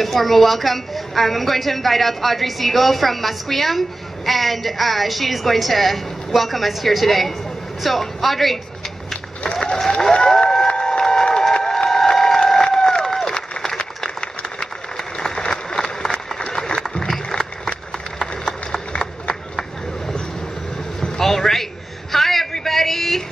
the formal welcome. Um, I'm going to invite up Audrey Siegl from Musqueam, and uh, she is going to welcome us here today. So, Audrey. All right. Hi, everybody.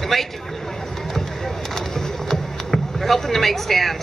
the mic. We're helping the mic stand.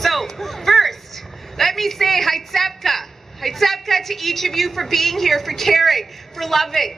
so, first, let me say Haitsepka. Haitsepka to each of you for being here, for caring, for loving,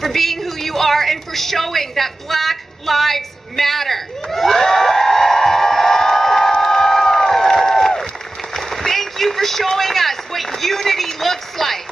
for being who you are, and for showing that Black Lives Matter. Thank you for showing us what unity looks like.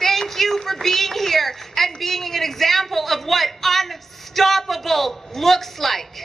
Thank you for being here and being an example of what unstoppable looks like.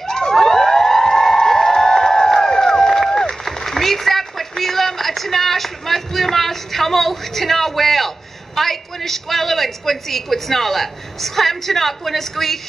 Mitsap Patwilam Atanash Mathblimas Tamo Tina Whale. Ike when Ishquella and Squincy Quitsnala. Slam Tanak when a squeak,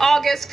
August,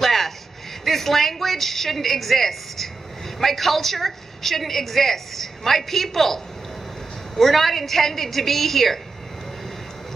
Leth. This language shouldn't exist. My culture shouldn't exist. My people were not intended to be here.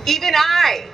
Even I,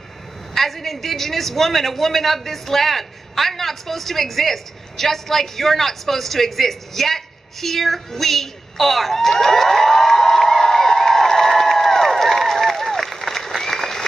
as an indigenous woman, a woman of this land, I'm not supposed to exist, just like you're not supposed to exist. Yet, here we are.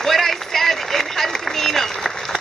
What I said in Hunkamina,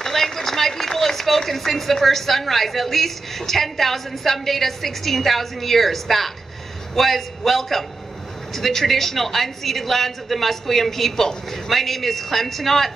the language my people have spoken since the first sunrise, at least 10,000, some data 16,000 years back, was welcome to the traditional unceded lands of the Musqueam people. My name is Clemtonot.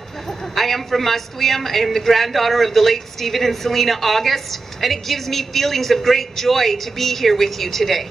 I am from Musqueam. I am the granddaughter of the late Stephen and Selena August, and it gives me feelings of great joy to be here with you today.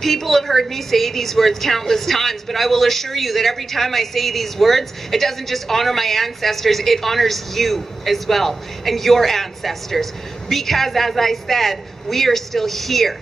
People have heard me say these words countless times, but I will assure you that every time I say these words, it doesn't just honor my ancestors, it honors you as well and your ancestors. Because as I said, we are still here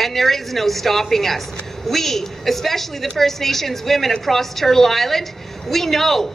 and there is no stopping us. We, especially the First Nations women across Turtle Island, we know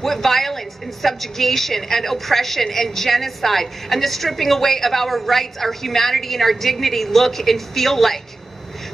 what violence and subjugation and oppression and genocide and the stripping away of our rights, our humanity, and our dignity look and feel like.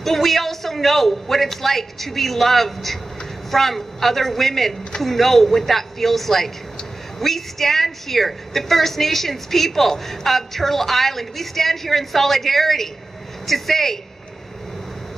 But we also know what it's like to be loved from other women who know what that feels like. We stand here, the First Nations people of Turtle Island, we stand here in solidarity to say,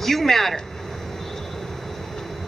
you matter.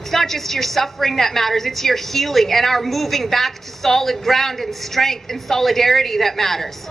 It's not just your suffering that matters, it's your healing and our moving back to solid ground and strength and solidarity that matters.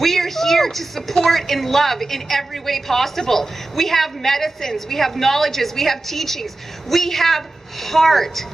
We are here to support and love in every way possible. We have medicines, we have knowledges, we have teachings, we have heart,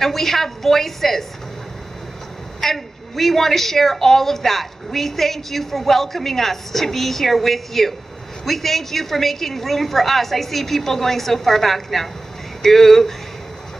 and we have voices. And we want to share all of that. We thank you for welcoming us to be here with you. We thank you for making room for us. I see people going so far back now. You,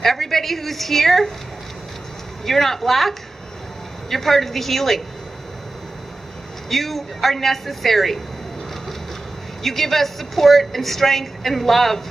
everybody who's here, you're not black, you're part of the healing. You are necessary. You give us support and strength and love.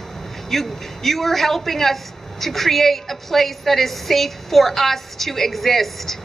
You, you are helping us to create a place that is safe for us to exist.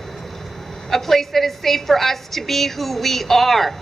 A place that is safe for us to be who we are.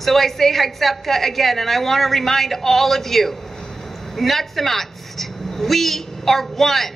So I say Haitsepka again, and I want to remind all of you, Nutsamatst, we are one.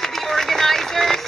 To the organizers,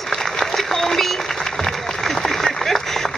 to Combi,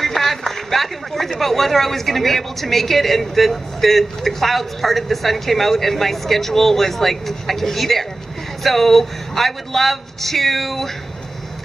we've had back and forth about whether I was going to be able to make it, and the, the, the clouds parted, the sun came out, and my schedule was like, I can be there. So I would love to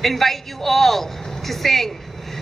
invite you all to sing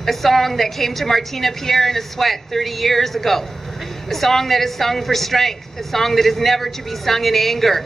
a song that came to Martina Pierre in a sweat 30 years ago. A song that is sung for strength, a song that is never to be sung in anger,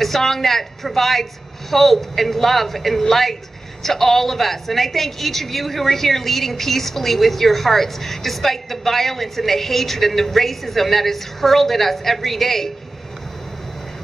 a song that provides hope and love and light to all of us. And I thank each of you who are here leading peacefully with your hearts, despite the violence and the hatred and the racism that is hurled at us every day.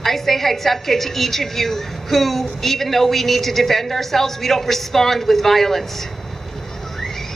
I say Haitsepke to each of you who, even though we need to defend ourselves, we don't respond with violence.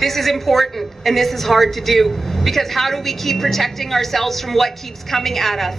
This is important and this is hard to do because how do we keep protecting ourselves from what keeps coming at us?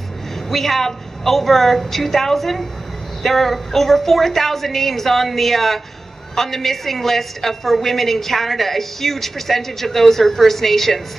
We have over 2,000. There are over 4,000 names on the uh, on the missing list of, for women in Canada. A huge percentage of those are First Nations.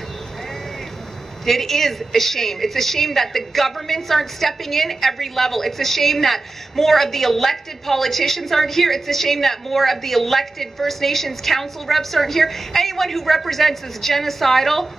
It is a shame. It's a shame that the governments aren't stepping in every level. It's a shame that more of the elected politicians aren't here. It's a shame that more of the elected First Nations council reps aren't here. Anyone who represents this genocidal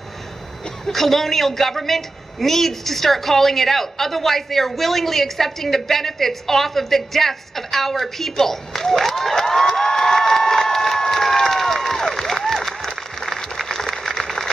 colonial government needs to start calling it out. Otherwise, they are willingly accepting the benefits off of the deaths of our people.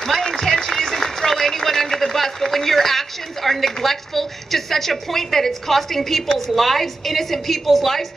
My intention isn't to throw anyone under the bus, but when your actions are neglectful to such a point that it's costing people's lives, innocent people's lives,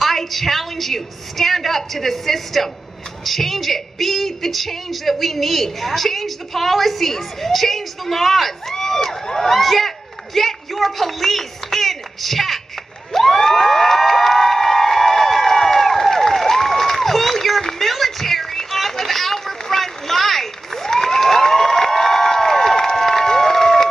I challenge you, stand up to the system. Change it. Be the change that we need. Change the policies. Change the laws. Get, get your police in check. Pull your military off of our front lines.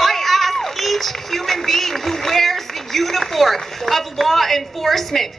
I ask each human being who wears the uniform of law enforcement,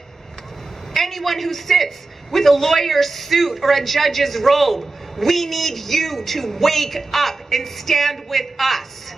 anyone who sits with a lawyer's suit or a judge's robe, we need you to wake up and stand with us.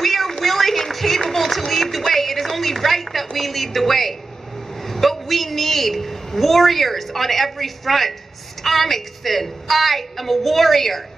We are willing and capable to lead the way. It is only right that we lead the way. But we need warriors on every front. Stomachson, I am a warrior.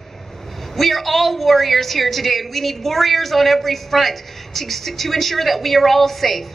We are all warriors here today, and we need warriors on every front to, to ensure that we are all safe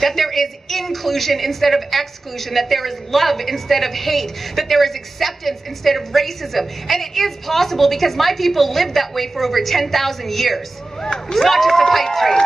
that there is inclusion instead of exclusion, that there is love instead of hate, that there is acceptance instead of racism. And it is possible because my people lived that way for over 10,000 years. It's not just a pipe dream.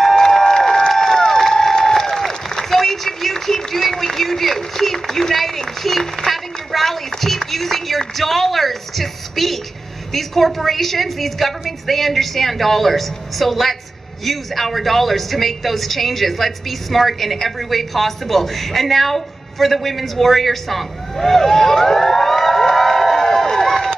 So each of you keep doing what you do. Keep uniting, keep having your rallies, keep using your dollars to speak. These corporations, these governments, they understand dollars. So let's use our dollars to make those changes. Let's be smart in every way possible. And now for the Women's Warrior song.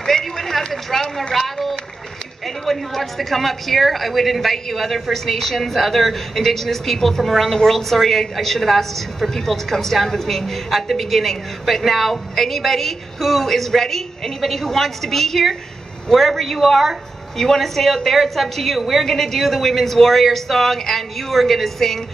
If anyone has a drum, a rattle, you, anyone who wants to come up here, I would invite you, other First Nations, other Indigenous people from around the world. Sorry, I, I should have asked for people to come stand with me at the beginning. But now, anybody who is ready, anybody who wants to be here, wherever you are, you want to stay out there, it's up to you. We're going to do the Women's Warrior song, and you are going to sing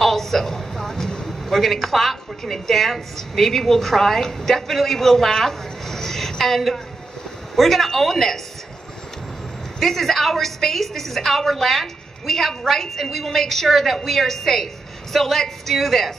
also. We're going to clap, we're going to dance, maybe we'll cry, definitely we'll laugh, and we're going to own this. This is our space, this is our land. We have rights, and we will make sure that we are safe. So let's do this.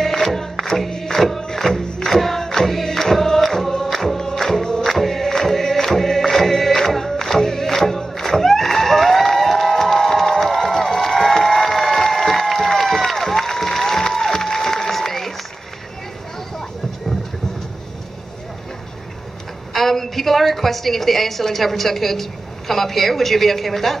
Interpreter could come up here. Would you be okay with that?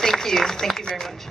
Thank you. Thank you very much.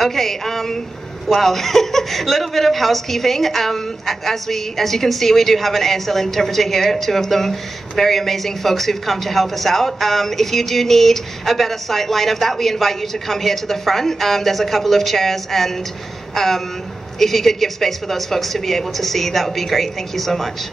Okay. Um, wow. Little bit of housekeeping. Um, as we, as you can see, we do have an ASL interpreter here. Two of them, very amazing folks who've come to help us out. Um, if you do need a better sight line of that, we invite you to come here to the front. Um, there's a couple of chairs, and um, if you could give space for those folks to be able to see, that would be great. Thank you so much.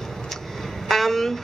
Um,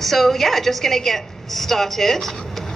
so yeah, just gonna get started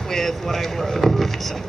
with what I wrote. So.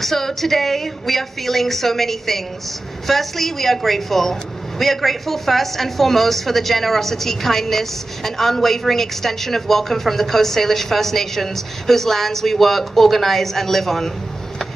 So today we are feeling so many things. Firstly, we are grateful. We are grateful first and foremost for the generosity, kindness, and unwavering extension of welcome from the Coast Salish First Nations, whose lands we work, organize, and live on.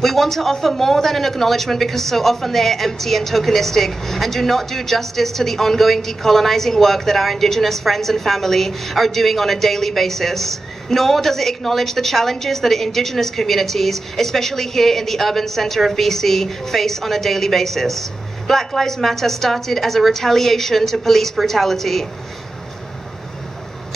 We want to offer more than an acknowledgement because so often they are empty and tokenistic and do not do justice to the ongoing decolonizing work that our Indigenous friends and family are doing on a daily basis. Nor does it acknowledge the challenges that Indigenous communities, especially here in the urban centre of BC, face on a daily basis. Black Lives Matter started as a retaliation to police brutality.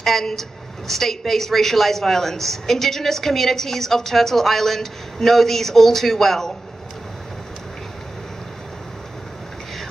And state-based racialized violence. Indigenous communities of Turtle Island know these all too well.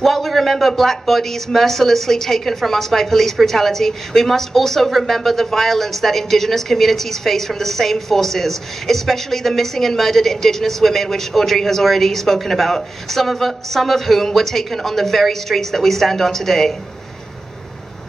While we remember black bodies mercilessly taken from us by police brutality, we must also remember the violence that Indigenous communities face from the same forces, especially the missing and murdered Indigenous women, which Audrey has already spoken about, some of, some of whom were taken on the very streets that we stand on today.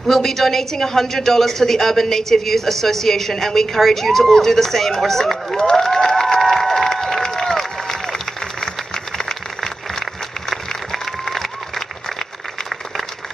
We'll be donating $100 to the Urban Native Youth Association and we encourage you to all do the same or similar.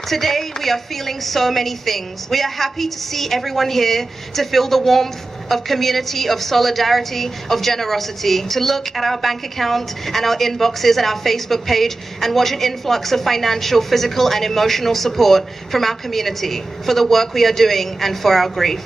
Today we are feeling so many things. We are happy to see everyone here, to feel the warmth of community, of solidarity, of generosity, to look at our bank account and our inboxes and our Facebook page and watch an influx of financial, physical and emotional support from our community for the work we are doing and for our grief.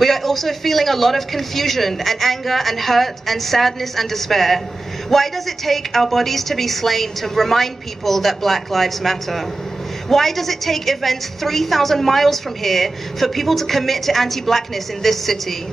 We are also feeling a lot of confusion and anger and hurt and sadness and despair. Why does it take our bodies to be slain to remind people that Black Lives Matter? Why does it take events 3,000 miles from here for people to commit to anti-blackness in this city?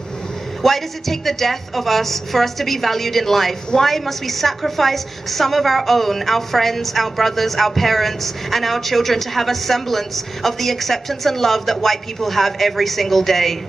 Why does it take the death of us for us to be valued in life? Why must we sacrifice some of our own, our friends, our brothers, our parents, and our children to have a semblance of the acceptance and love that white people have every single day?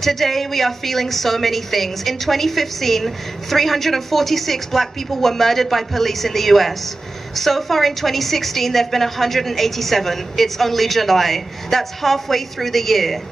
Today, we are feeling so many things. In 2015, 346 black people were murdered by police in the US. So far in 2016, there have been 187. It's only July. That's halfway through the year.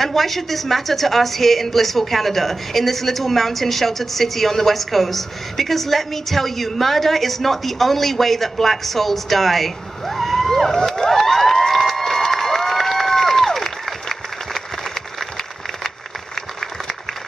And why should this matter to us here in blissful Canada, in this little mountain sheltered city on the west coast? Because let me tell you, murder is not the only way that black souls die.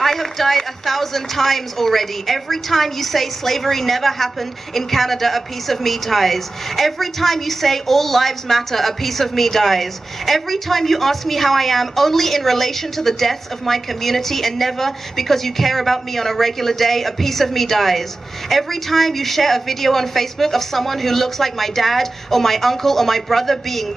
I have died a thousand times already. Every time you say slavery never happened in Canada, a piece of me dies. Every time you say all lives matter, a piece of me dies. Every time you ask me how I am, only in relation to the deaths of my community and never because you care about me on a regular day, a piece of me dies. Every time you share a video on Facebook of someone who looks like my dad or my uncle or my brother being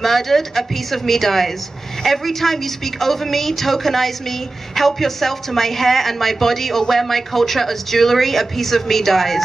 murdered, a piece of me dies. Every time you speak over me, tokenize me, help yourself to my hair and my body or wear my culture as jewelry, a piece of me dies.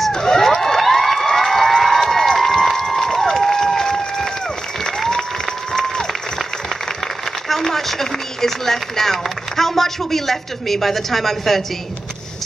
How much of me is left now? How much will be left of me by the time I'm 30?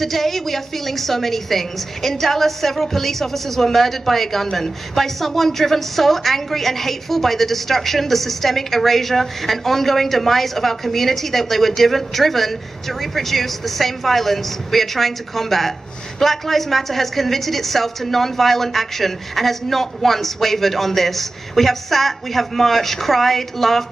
Today, we are feeling so many things. In Dallas, several police officers were murdered by a gunman, by someone driven so angry and hateful by the destruction, the systemic erasure, and ongoing demise of our community that they were driven to reproduce the same violence we are trying to combat. Black Lives Matter has committed itself to non-violent action and has not once wavered on this. We have sat, we have marched, cried, laughed,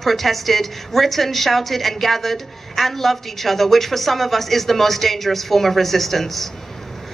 protested, written, shouted, and gathered, and loved each other, which for some of us is the most dangerous form of resistance.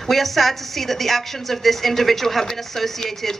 We are sad to see that the actions of this individual have been associated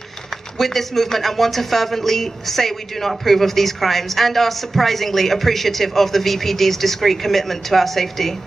with this movement and want to fervently say we do not approve of these crimes and are surprisingly appreciative of the VPD's discreet commitment to our safety.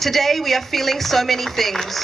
Today we are feeling so many things.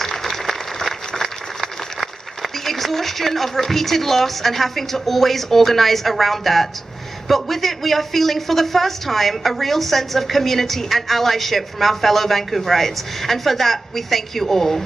The exhaustion of repeated loss and having to always organize around that. But with it, we are feeling for the first time a real sense of community and allyship from our fellow Vancouverites. And for that, we thank you all.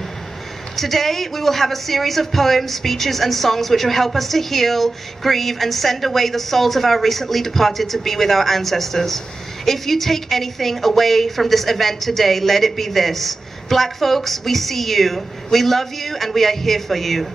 Today, we will have a series of poems, speeches, and songs which will help us to heal, grieve, and send away the souls of our recently departed to be with our ancestors. If you take anything away from this event today, let it be this. Black folks, we see you, we love you, and we are here for you.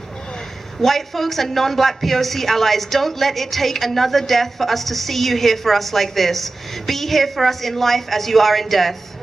White folks and non-black POC allies, don't let it take another death for us to see you here for us like this. Be here for us in life as you are in death.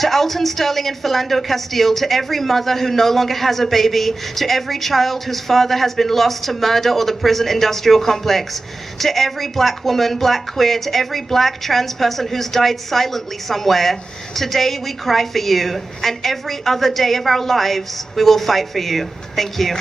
To Alton Sterling and Philando Castile, to every mother who no longer has a baby, to every child whose father has been lost to murder or the prison industrial complex, to every black woman, black queer, to every black trans person who's died silently somewhere, today we cry for you, and every other day of our lives we will fight for you. Thank you.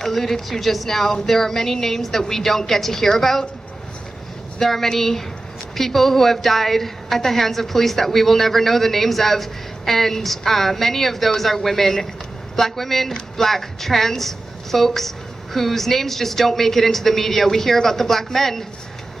Alluded to just now, there are many names that we don't get to hear about. There are many people who have died at the hands of police that we will never know the names of, and uh, many of those are women, black women, black trans folks whose names just don't make it into the media. We hear about the black men,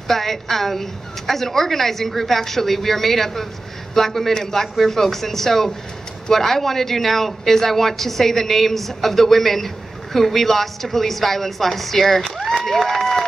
but um, as an organizing group, actually, we are made up of black women and black queer folks, and so what I want to do now is I want to say the names of the women who we lost to police violence last year in the US.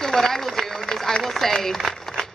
So what I will do is I will say,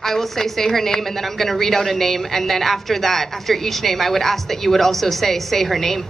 I will say, say her name, and then I'm going to read out a name, and then after that, after each name, I would ask that you would also say, say her name.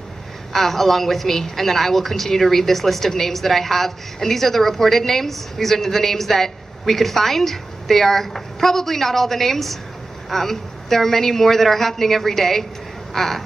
Uh, along with me, and then I will continue to read this list of names that I have. And these are the reported names. These are the names that we could find. They are probably not all the names. Um, there are many more that are happening every day. Uh,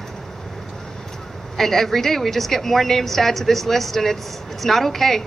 and every day we just get more names to add to this list, and it's it's not okay.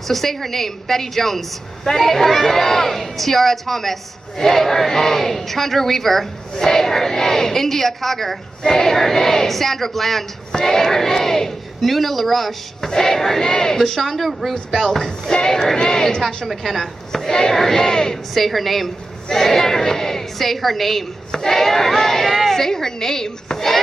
So say her name: Bettie Jones. Bettie Jones. Tiara Thomas. Say her name. Chandra Weaver. Say her name. India Kager. Say her name. Sandra Bland. Say her name. Nuna LaRoche. Say her name. Lashonda Ruth Belk. Say her name. Natasha McKenna. Say her name. Say her name. Say her name. Say her name. Say her name. Say her name. Say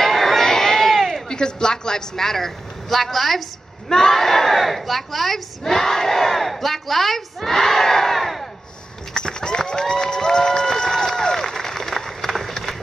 her name. Because Black Lives Matter. Black Lives Matter. Black Lives Matter. Black Lives Matter.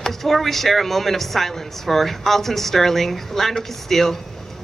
Before we share a moment of silence for Alton Sterling, Lando Castile,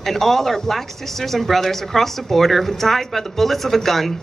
and all our black sisters and brothers across the border who died by the bullets of a gun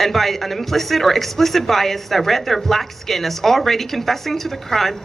and by an implicit or explicit bias that read their black skin as already confessing to the crime,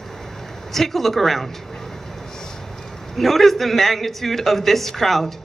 take a look around. Notice the magnitude of this crowd.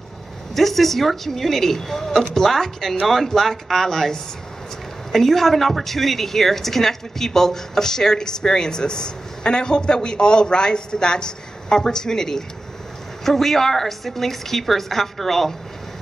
This is your community of black and non-black allies. And you have an opportunity here to connect with people of shared experiences. And I hope that we all rise to that opportunity. For we are our siblings' keepers after all.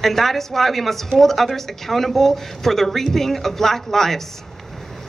And that is why we must hold others accountable for the reaping of black lives.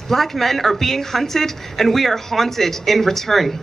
Black men are being hunted and we are haunted in return.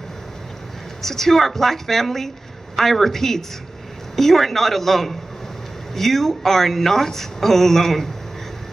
So to our black family, I repeat, you are not alone. You are not alone.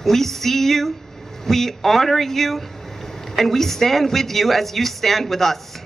We see you, we honor you, and we stand with you as you stand with us,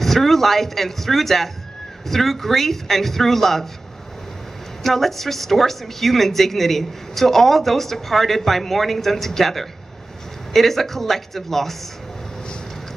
through life and through death, through grief and through love. Now let's restore some human dignity to all those departed by mourning them together. It is a collective loss.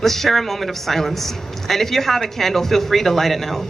Let's share a moment of silence. And if you have a candle, feel free to light it now.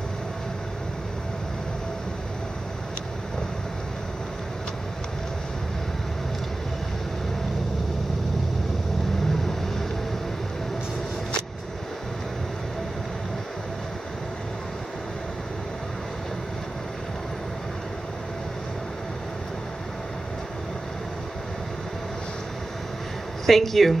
Thank you.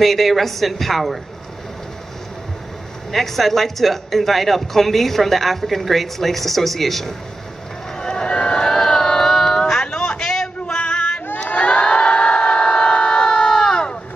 May they rest in power. Next, I'd like to invite up Kombi from the African Great Lakes Association. Hello, everyone.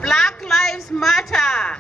Black Lives Matter.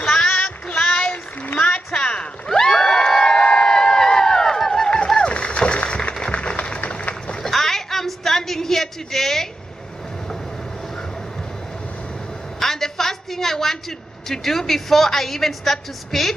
Black Lives Matter. I am standing here today, and the first thing I want to, to do before I even start to speak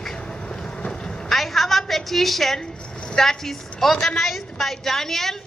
I have a petition that is organized by Daniel.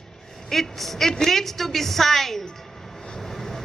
It, it needs to be signed.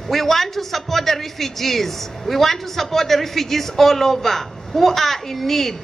We want to support the refugees. We want to support the refugees all over who are in need.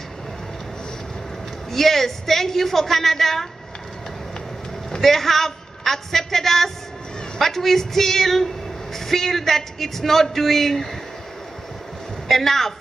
Yes, thank you for Canada. They have accepted us, but we still feel that it's not doing enough.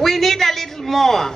We need a little more.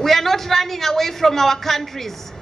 We are not running away from our countries.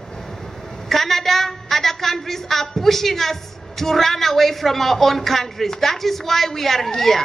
Canada, other countries are pushing us to run away from our own countries. That is why we are here.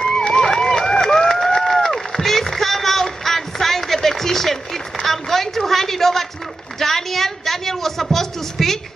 Please come out and sign the petition. I'm going to hand it over to Daniel. Daniel was supposed to speak,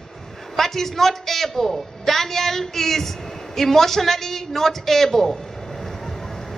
but he's not able. Daniel is emotionally not able.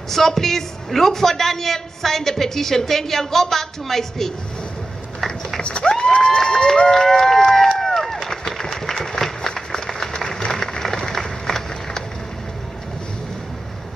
So please look for Daniel, sign the petition. Thank you. I'll go back to my speech.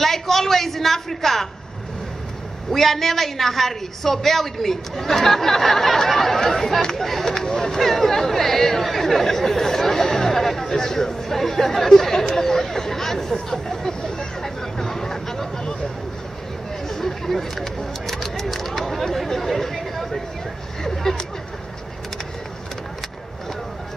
Like always in Africa, we are never in a hurry, so bear with me. We Thank you.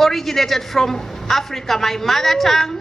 Originated from Africa, my mother tongue,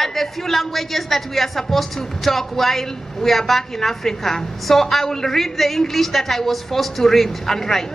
and the few languages that we are supposed to talk while we are back in Africa. So I will read the English that I was forced to read and write.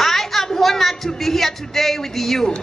I am honored to be here today with you.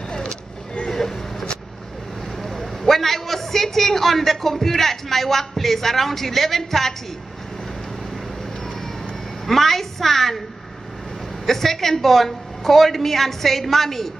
When I was sitting on the computer at my workplace around 11:30, my second born, called me and said, "Mommy,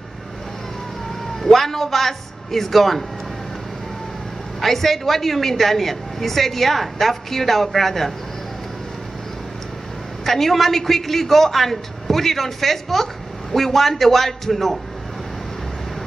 one of us is gone." I said, "What do you mean, Daniel?" He said, "Yeah, they've killed our brother." Can you, mommy, quickly go and put it on Facebook? We want the world to know.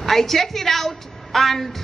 I checked it out and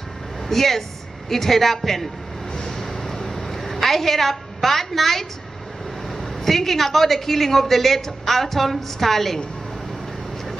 yes, it had happened. I had a bad night thinking about the killing of the late Alton Sterling.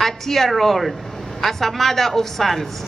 A tear rolled as a mother of sons.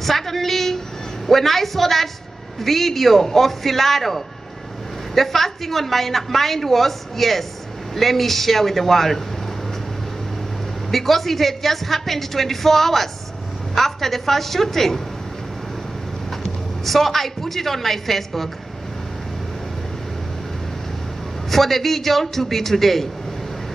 Certainly, when I saw that video of Philando, the first thing on my mind was, yes, let me share with the world. Because it had just happened 24 hours after the first shooting. So I put it on my Facebook for the vigil to be today.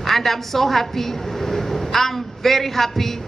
And I'm so happy, I'm very happy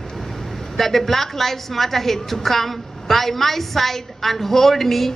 that the Black Lives Matter had to come by my side and hold me.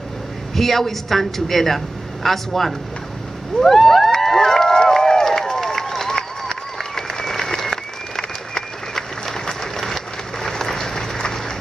Here we stand together as one.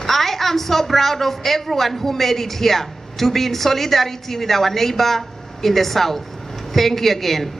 I am so proud of everyone who made it here to be in solidarity with our neighbor in the south. Thank you again.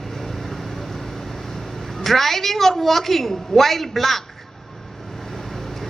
Driving or walking while black,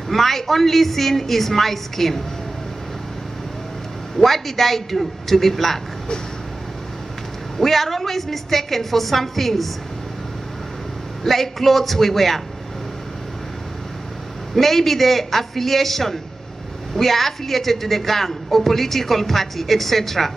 my only sin is my skin. What did I do to be black? We are always mistaken for some things, like clothes we wear. maybe the affiliation, we are affiliated to the gang or political party, etc.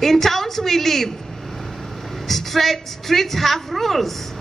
In towns we live, streets have rules.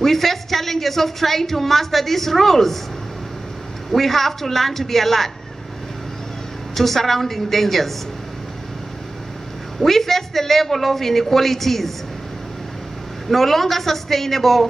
We face challenges of trying to master these rules. We have to learn to be alert to surrounding dangers. We face the level of inequalities, no longer sustainable,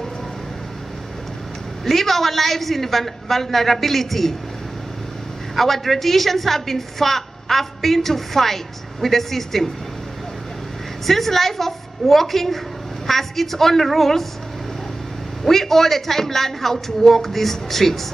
live our lives in vulnerability. Our traditions have been, far have been to fight with the system. Since life of walking has its own rules, we all the time learn how to walk these streets.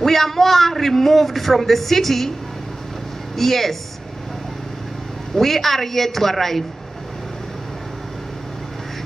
We are more removed from the city, yes. We are yet to arrive.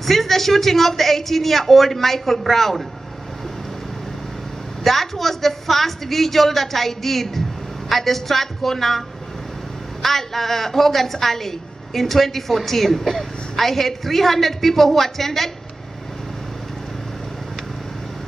Since the shooting of the 18-year-old Michael Brown, that was the first vigil that I did at the Strathcona uh, Hogan's Alley in 2014. I had 300 people who attended.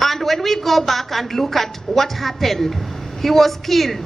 And when we go back and look at what happened, he was killed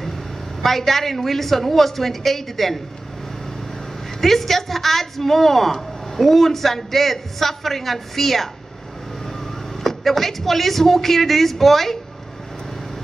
by Darren Wilson, who was 28 then. This just adds more wounds and death, suffering and fear. The white police who killed this boy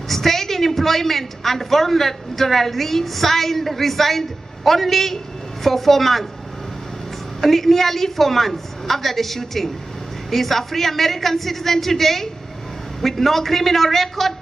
stayed in employment and voluntarily signed, resigned only for four months, nearly four months after the shooting. He's a free American citizen today with no criminal record,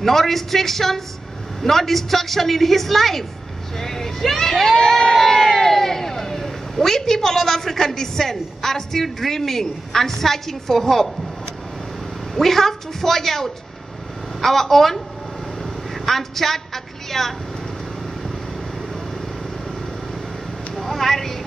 no restrictions, no destruction in his life. We people of African descent are still dreaming and searching for hope. We have to forge out our own and chart a clear no hurry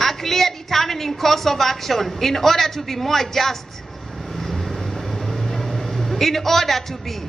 a clear determining course of action in order to be more just in order to be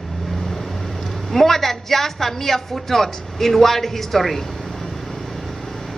more than just a mere footnote in world history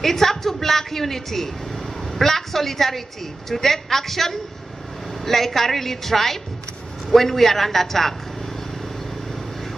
it's up to black unity black solidarity to take action like a really tribe when we are under attack.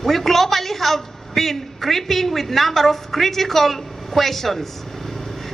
We globally have been gripping with number of critical questions.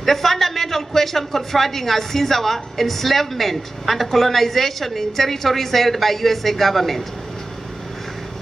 The fundamental question confronting us since our enslavement and colonization in territories held by USA government.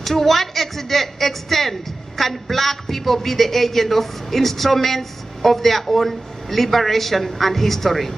To what extent can black people be the agent of instruments of their own liberation and history?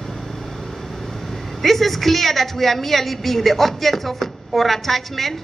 This is clear that we are merely being the object of or attachment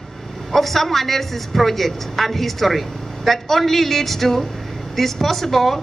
of someone else's project and history that only leads to this possible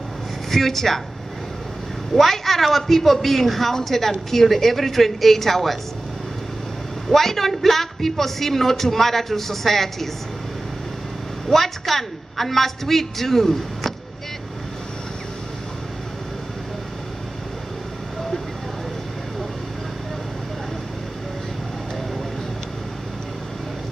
future. Why are our people being haunted and killed every 28 hours? Why don't black people seem not to matter to societies? What can and must we do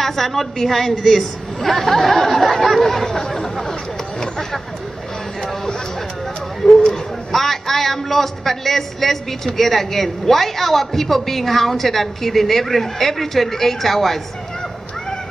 killers are not behind this. I, I am lost, but let's let's be together again. Why are our people being haunted and killed in every every 28 hours?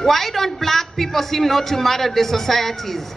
Why don't black people seem not to matter the societies?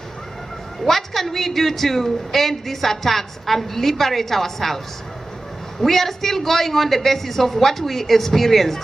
What can we do to end these attacks and liberate ourselves? We are still going on the basis of what we experienced.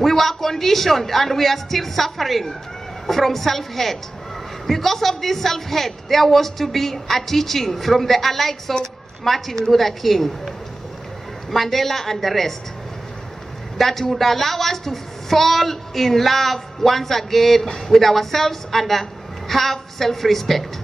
We were conditioned and we are still suffering from self-hate. Because of this self-hate, there was to be a teaching from the likes of Martin Luther King, Mandela and the rest that would allow us to fall in love once again with ourselves and uh, have self-respect.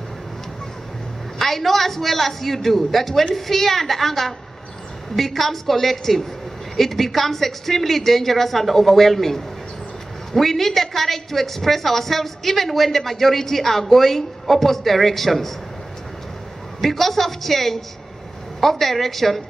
I know as well as you do that when fear and anger becomes collective, it becomes extremely dangerous and overwhelming. We need the courage to express ourselves even when the majority are going opposite directions. Because of change of direction,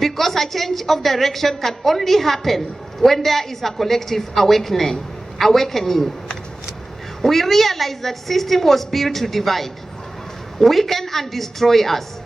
because a change of direction can only happen when there is a collective awakening. awakening. we realize that system was built to divide, weaken and destroy us.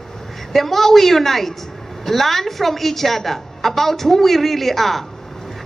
The more we unite, learn from each other about who we really are,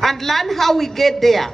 and learn how we get there,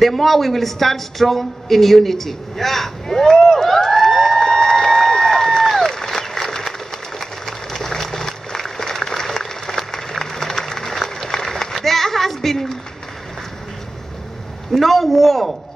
the more we will stand strong in unity. Yeah. There has been no war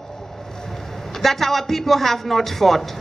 that our people have not fought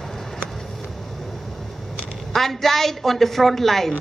and died on the front line.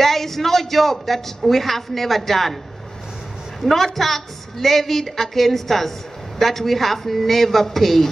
There is no job that we have never done, no tax levied against us that we have never paid.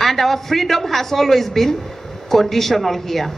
And our freedom has always been conditional here.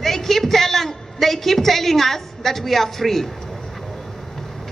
They keep telling they keep telling us that we are free.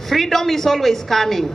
Freedom is always coming,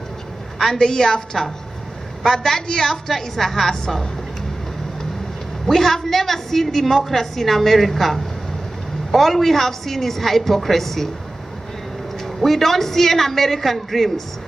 and the year after. But that year after is a hassle. We have never seen democracy in America. All we have seen is hypocrisy. We don't see an American dreams.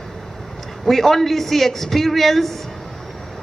We only see experience,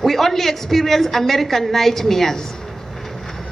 we only experience American nightmares.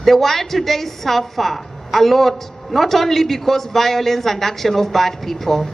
The world today suffer a lot, not only because violence and action of bad people,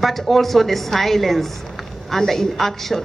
but also the silence and the inaction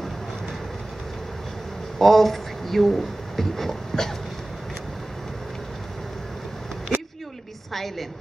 of you people. If you will be silent,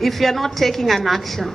if you're not taking an action,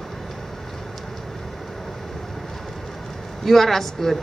you are as good.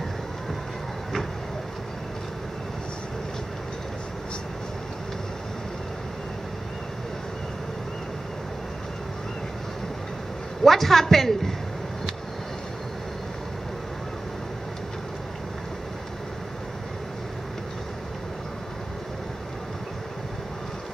What happened?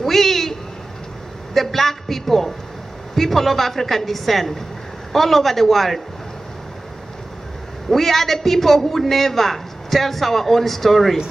We, the black people, people descent, all over the world, we are the people who never tells our own story.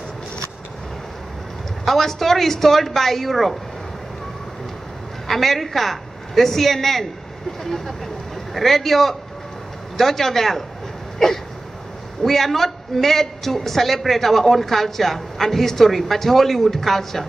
Our story is told by Europe, America, the CNN, Radio Deutsche Welle. We are not made to celebrate our own culture and history, but Hollywood culture.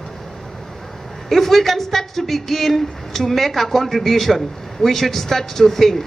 If we can start to begin to make a contribution, we should start to think.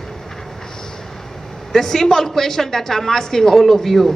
The simple question that I'm asking all of you,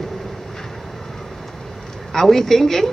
are we thinking?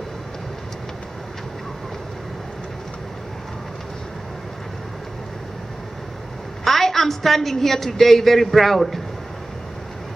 I am standing here today very proud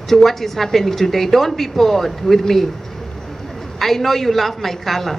to what is happening today. Don't be bored with me. I know you love my color.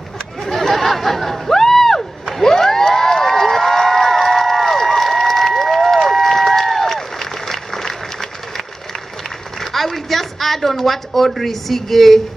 I will just add on what Audrey Siegl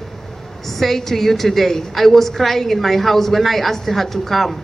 said to you today. I was crying in my house when I asked her to come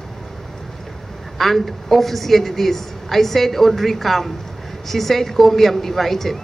and officiate this. I said, Audrey, come. She said, Kombi, I'm divided.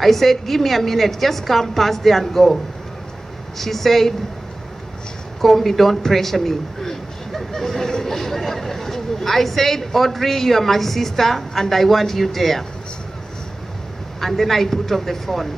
I said, give me a minute, just come past there and go. She said, Kombi, don't pressure me. I said, Audrey, you are my sister and I want you there. And then I put off the phone.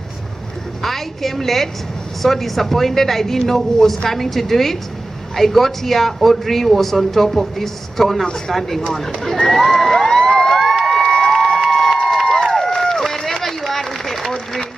I came late, so disappointed. I didn't know who was coming to do it. I got here, Audrey was on top of this stone I'm standing on. Wherever you are, okay, Audrey,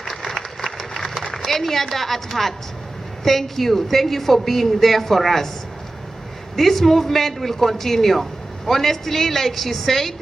any other at heart, thank you. Thank you for being there for us. This movement will continue. Honestly, like she said,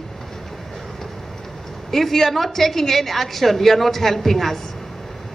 if you are not taking any action, you are not helping us.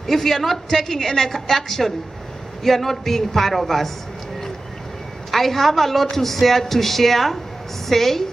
If you are not taking any action, you are not being part of us. I have a lot to say, to share, say.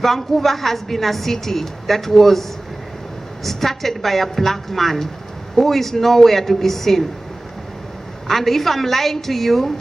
Vancouver has been a city that was started by a black man who is nowhere to be seen. And if I'm lying to you,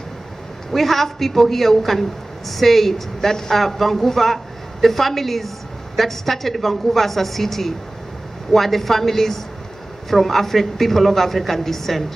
we have people here who can say it, that uh, Vancouver, the families that started Vancouver as a city were the families from Afri- people of African descent.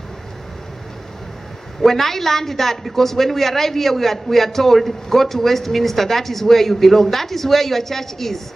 When I learned that, because when we arrive here, we are, we are told, go to Westminster, that is where you belong. That is where your church is.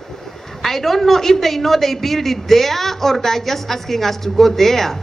I don't know if they know they build it there or they're just asking us to go there.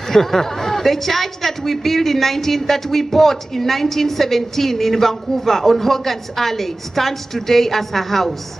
the church that we built in 19 that we bought in 1917 in Vancouver on Hogan's Alley stands today as a house.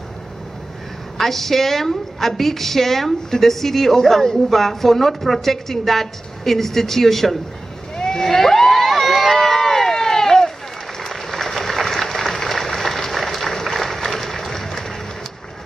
A shame, a big shame to the city of Vancouver for not protecting that institution.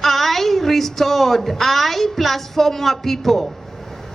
I restored, I plus four more people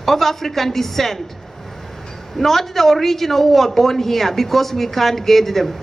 of African descent, not the original who were born here because we can't get them.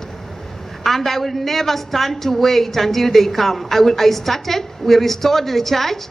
And I will never stand to wait until they come. I will. I started. We restored the church.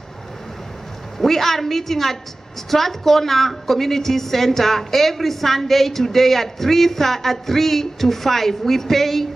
We are meeting at Strathcona Community Center every Sunday today at three at three to five. We pay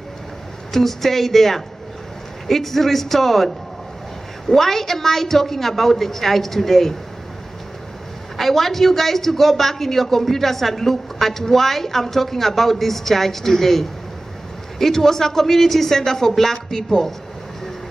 to stay there. It's restored. Why am I talking about the church today? I want you guys to go back in your computers and look at why I'm talking about this church today. It was a community center for black people.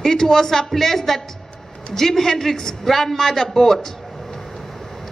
It was a place that Jimi Hendrix' grandmother bought.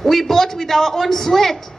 We bought with our own sweat.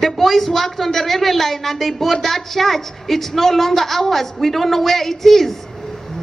The boys worked on the railway line and they bought that church. It's no longer ours. We don't know where it is.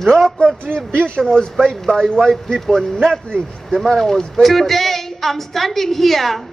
No contribution was paid by white people, nothing. The money was paid by Today, I'm standing here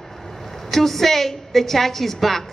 to say the church is back.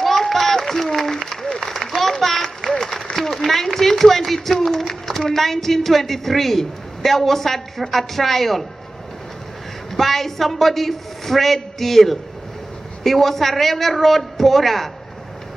Go back to go back to 1922 to 1923. There was a, a trial by somebody, Fred Deal. He was a railroad porter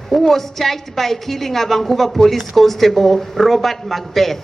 who was charged by killing a Vancouver police constable, Robert McBeth.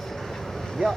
Yeah.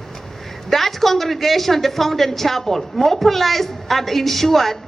That congregation, the Fountain Chapel, mobilized and ensured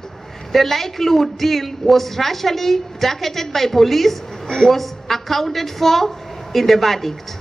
the likelihood deal was racially targeted by police was accounted for in the verdict.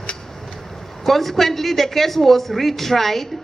Consequently, the case was retried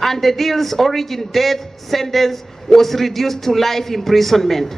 and the deal's origin death sentence was reduced to life imprisonment.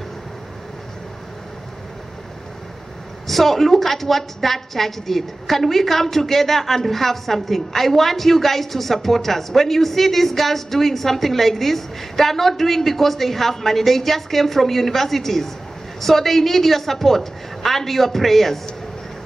So look at what that church did. Can we come together and have something? I want you guys to support us. When you see these girls doing something like this, they are not doing because they have money. They just came from universities. So they need your support and your prayers.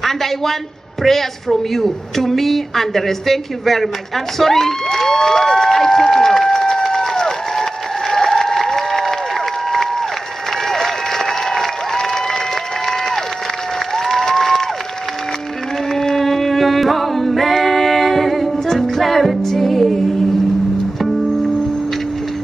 And I want prayers from you to me and the rest. Thank you very much. I'm sorry I took long.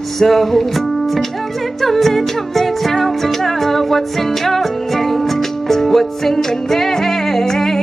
So tell me, tell me, tell me, tell me, love, what's in your name? What's in your name?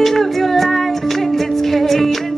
Of your life and its cadence,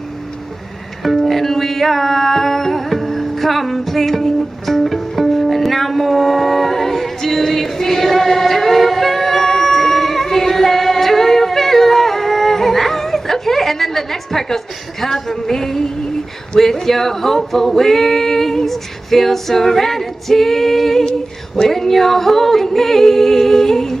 cover me with your hopeful wings. Feel serenity when you're holding me.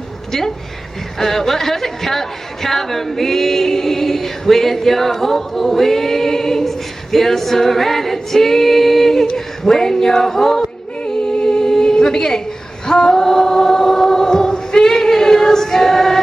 Uh, what was it? Co- cover me with your hopeful wings. Feel serenity when you're holding me. From the beginning. Hope feels good.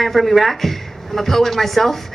I am from Iraq. I'm a poet myself.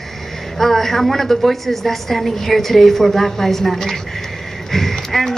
Uh, I'm one of the voices that's standing here today for Black Lives Matter. And,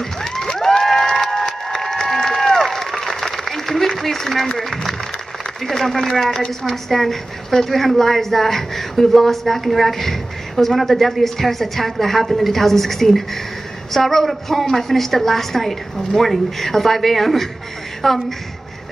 and can we please remember, because I'm from Iraq, I just want to stand for the 300 lives that we've lost back in Iraq. It was one of the deadliest terrorist attacks that happened in 2016. So I wrote a poem, I finished it last night, or morning, at 5 a.m. Um,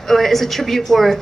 it's a tribute for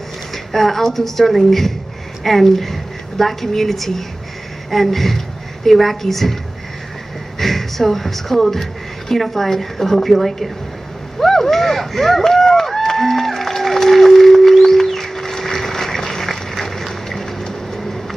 uh, Alton Sterling and the black community and the Iraqis. So it's called Unified. I hope you like it.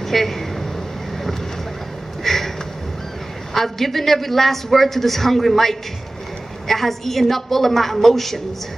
Okay. I've given every last word to this hungry mic. It has eaten up all of my emotions.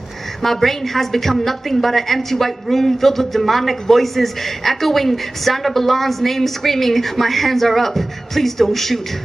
My brain has become nothing but an empty white room filled with demonic voices, echoing Sandra Bland's name, screaming, My hands are up, please don't shoot.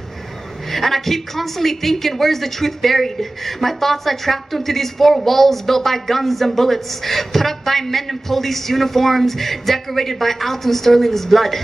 And I keep constantly thinking, where's the truth buried? My thoughts are trapped into these four walls built by guns and bullets, put up by men in police uniforms, decorated by Alton Sterling's blood.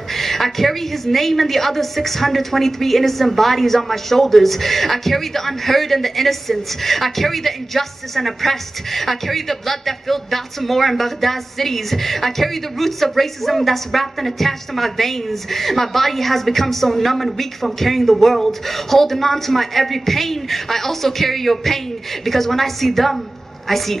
I carry his name and the other 623 innocent bodies on my shoulders. I carry the unheard and the innocent. I carry the injustice and oppressed. I carry the blood that filled Baltimore and Baghdad cities. I carry the roots of racism that's wrapped and attached to my veins. My body has become so numb and weak from carrying the world. Holding on to my every pain, I also carry your pain because when I see them, I see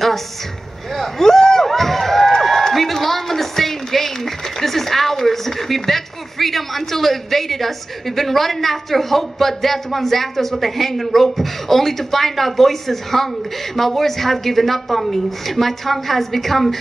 us. We belong in the same game. This is ours. We begged for freedom until it evaded us. We've been running after hope, but death runs after us with a hanging rope, only to find our voices hung. My words have given up on me. My tongue has become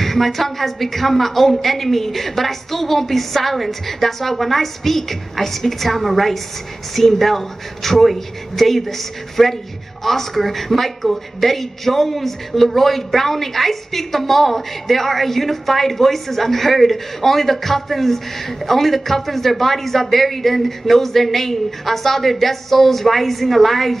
my tongue has become my own enemy, but I still won't be silent. That's why when I speak, I speak to Tamir Rice, Sean Bell, Troy, Davis, Freddie, Oscar, Michael, Bettie Jones, Leroy Browning. I speak them all. There are a unified voices unheard. Only the coffins, only the coffins their bodies are buried in knows their name. I saw their dead souls rising alive,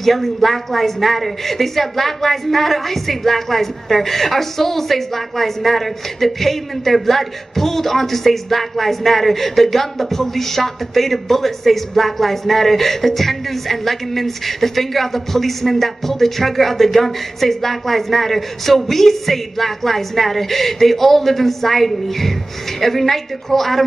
yelling Black Lives Matter. They said Black Lives Matter. I say Black Lives Matter. Our soul says Black Lives Matter. The pavement their blood pulled onto says Black Lives Matter. The gun the police shot, the fatal bullet says Black Lives Matter. The tendons and ligaments, the finger of the policeman that pulled the trigger of the gun says Black Lives Matter. So we say Black Lives Matter. They all live inside me. Every night they crawl out of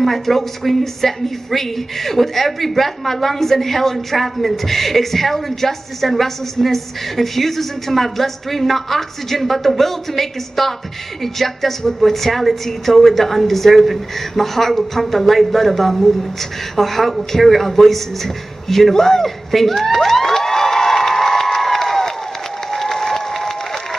my throat screaming, set me free. With every breath my lungs inhale entrapment. Exhale injustice and restlessness. Infuses into my bloodstream not oxygen but the will to make it stop. Inject us with brutality toward the undeserving. My heart will pump the lifeblood of our movement. Our heart will carry our voices unified. Thank you.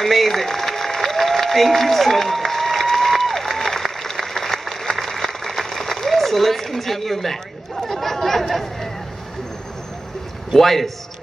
Amazing. Thank you so much. So let's continue, Matt. Whitest.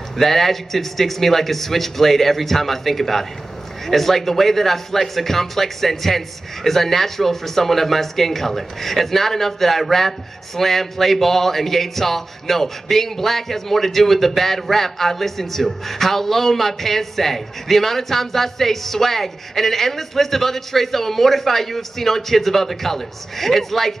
That adjective sticks me like a switchblade every time I think about it. It's like the way that I flex a complex sentence is unnatural for someone of my skin color. It's not enough that I rap, slam, play ball, and yay tall. No, being black has more to do with the bad rap I listen to. How low my pants sag, the amount of times I say swag, and an endless list of other traits that will mortify you have seen on kids of other colors. It's like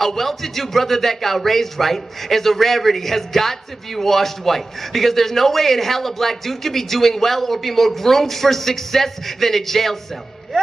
a well-to-do brother that got raised right is a rarity, has got to be washed white. Because there's no way in hell a black dude could be doing well or be more groomed for success than a jail cell. Please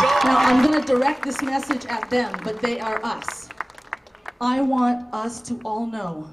don't. Now, I'm going to direct this message at them, but they are us. I want us to all know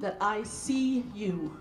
that I see you.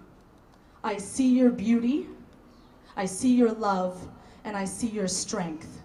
I see your beauty. I see your love, and I see your strength.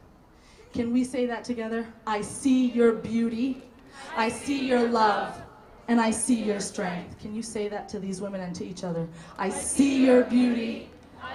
Can we say that together? I see your beauty, I see your love, and I see your strength. Can you say that to these women and to each other? I see your beauty,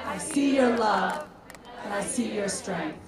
I see your love, and I see your strength.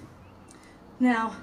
Now,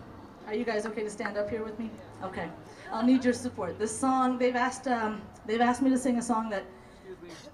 are you guys okay to stand up here with me? Okay. I'll need your support. This song, they've asked, um, they've asked me to sing a song that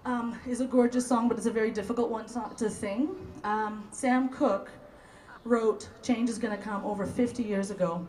um, is a gorgeous song, but it's a very difficult one to sing. Um, Sam Cooke wrote Change is Gonna Come over 50 years ago.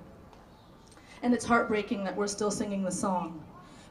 And it's heartbreaking that we're still singing the song.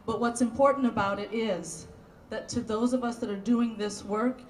But what's important about it is that to those of us that are doing this work,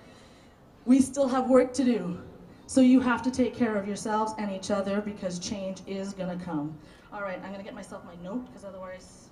we still have work to do. So you have to take care of yourselves and each other because change is gonna come. All right, I'm gonna get myself my note because otherwise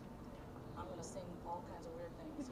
I'm gonna sing all kinds of weird things.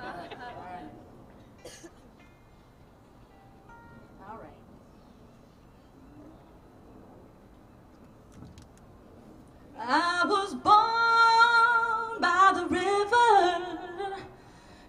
all right. All right. I was born by the river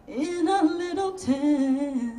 in a little tent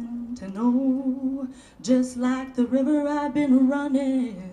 and oh, just like the river I've been running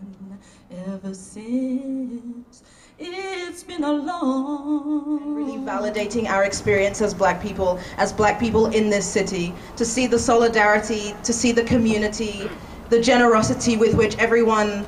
ever since. It's been a long really validating our experience as black people, as black people in this city, to see the solidarity, to see the community, the generosity with which everyone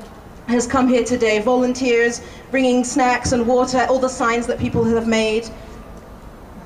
has come here today, volunteers bringing snacks and water, all the signs that people have made.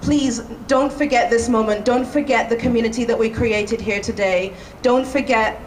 Please don't forget this moment. Don't forget the community that we created here today. Don't forget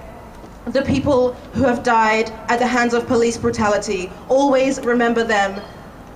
the people who have died at the hands of police brutality. Always remember them.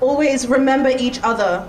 Always remember each other.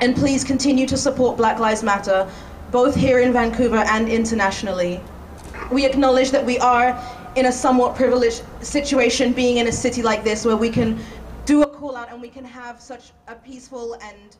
And please continue to support Black Lives Matter, both here in Vancouver and internationally. We acknowledge that we are in a somewhat privileged situation being in a city like this where we can do a call out and we can have such a peaceful and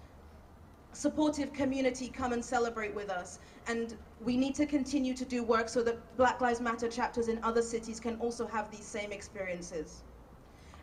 supportive community come and celebrate with us. And we need to continue to do work so that Black Lives Matter chapters in other cities can also have these same experiences.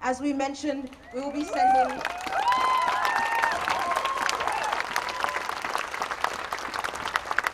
As we mentioned, we will be sending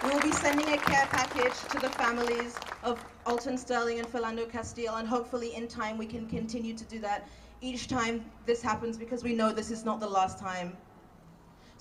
We will be sending a care package to the families of Alton Sterling and Philando Castile, and hopefully in time we can continue to do that each time this happens because we know this is not the last time.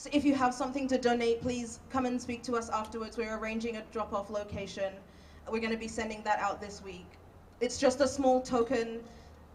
So if you have something to donate, please come and speak to us afterwards. We're arranging a drop-off location. We're going to be sending that out this week. It's just a small token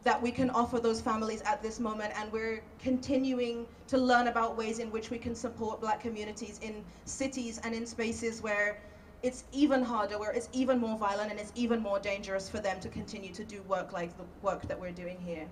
that we can offer those families at this moment and we're continuing to learn about ways in which we can support black communities in cities and in spaces where it's even harder, where it's even more violent and it's even more dangerous for them to continue to do work like the work that we're doing here.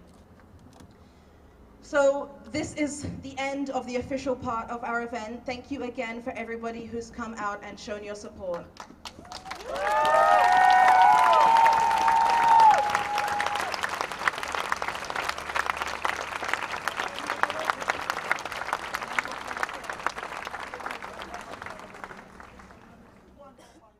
So this is the end of the official part of our event. Thank you again for everybody who's come out and shown your support.